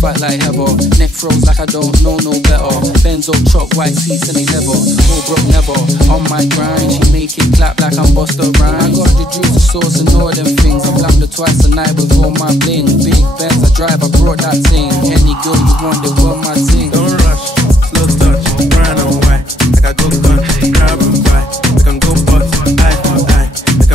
back like Heather. Neck froze like I don't know no better. Benzo truck, white seats and they never. Go broke never. On my grind, she make it clap like I'm Busta Rhymes. I got the juice, the sauce and all them things. I blamed her twice a night with all my bling. Big Benz, I drive, I brought that thing. Any girl you want, they want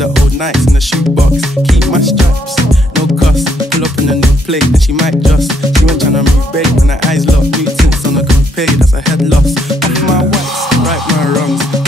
the old nights in the shoebox. Keep my stripes. no cuss. Pull up in a new plate, and she might just. She went trying to move bait, and her eyes locked. New tints on the coupe, that's a head loss. Off my whites, right my wrongs.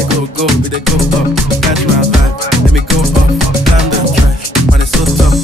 they go, go, we they go up. Catch my vibe, let me go up. London trash, man, it's so tough.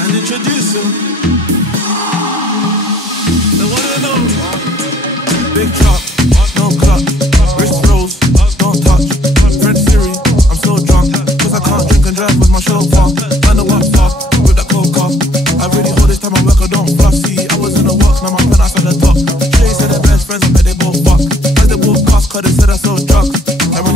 And introduce him.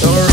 Sorry.